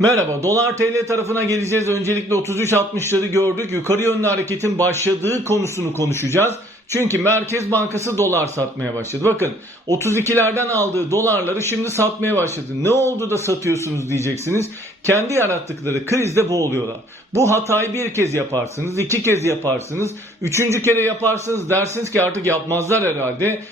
Merhaba, dolar TL tarafına geleceğiz. Öncelikle 33.60'ları gördük. Yukarı yönlü hareketin başladığı konusunu konuşacağız. Çünkü Merkez Bankası dolar satmaya başladı. Bakın 32'lerden aldığı dolarları şimdi satmaya başladı. Ne oldu da satıyorsunuz diyeceksiniz. Kendi yarattıkları krizde boğuluyorlar. Bu hatayı bir kez yaparsınız, iki kez yaparsınız, üçüncü kere yaparsınız dersiniz ki artık yapmazlar herhalde.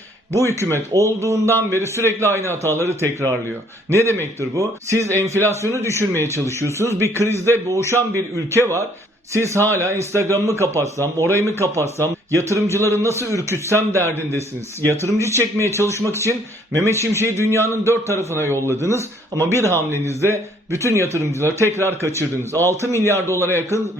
Bu hükümet olduğundan beri sürekli aynı hataları tekrarlıyor. Ne demektir bu? Siz enflasyonu düşürmeye çalışıyorsunuz. Bir krizde boğuşan bir ülke var. Siz hala Instagram'ımı kapatsam, orayı mı kapatsam, yatırımcıları nasıl ürkütsem derdindesiniz. Yatırımcı çekmeye çalışmak için Mehmet Şimşek'i dünyanın dört tarafına yolladınız. Ama bir hamlenizde bütün yatırımcıları tekrar kaçırdınız. 6 milyar dolara yakın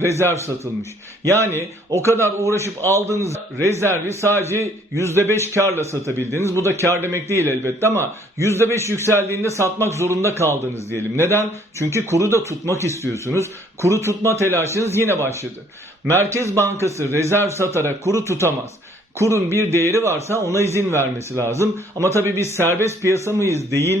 rezerv satılmış. Yani o kadar uğraşıp aldığınız rezervi sadece %5 karla satabildiniz. Bu da kar demek değil elbette ama %5 yükseldiğinde satmak zorunda kaldınız diyelim. Neden? Çünkü kuru da tutmak istiyorsunuz. Kuru tutma telaşınız yine başladı. Merkez Bankası rezerv satarak kuru tutamaz kurun bir değeri varsa ona izin vermesi lazım. Ama tabii biz serbest piyasa mıyız değil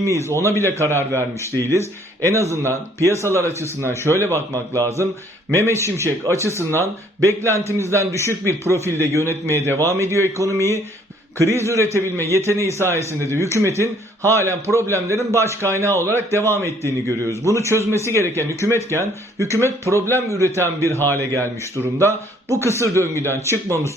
miyiz ona bile karar vermiş değiliz. En azından piyasalar açısından şöyle bakmak lazım. Mehmet Şimşek açısından beklentimizden düşük bir profilde yönetmeye devam ediyor ekonomiyi. Kriz üretebilme yeteneği sayesinde de hükümetin halen problemlerin baş kaynağı olarak devam ettiğini görüyoruz. Bunu çözmesi gereken hükümetken hükümet problem üreten bir hale gelmiş durumda. Bu kısır döngüden çıkmamız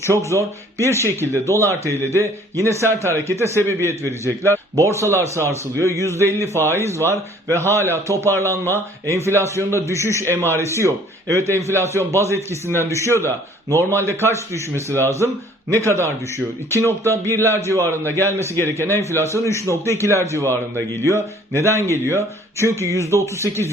çok zor. Bir şekilde dolar TL'de yine sert harekete sebebiyet verecekler. Borsalar sarsılıyor. %50 faiz var ve hala toparlanma, enflasyonda düşüş emaresi yok. Evet enflasyon baz etkisinden düşüyor da normalde kaç düşmesi lazım? Ne kadar düşüyor? 2.1'ler civarında gelmesi gereken enflasyon 3.2'ler civarında geliyor. Neden geliyor? Çünkü %38,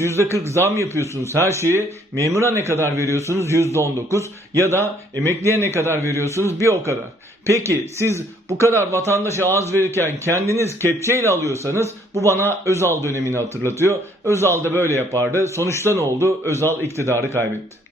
%40 zam yapıyorsunuz her şeyi. Memura ne kadar veriyorsunuz? %19. Ya da emekliye ne kadar veriyorsunuz? Bir o kadar. Peki siz bu kadar vatandaşa az verirken kendiniz kepçeyle alıyorsanız bu bana Özal dönemini hatırlatıyor. Özal da böyle yapardı. Sonuçta ne oldu? Özal iktidarı kaybetti.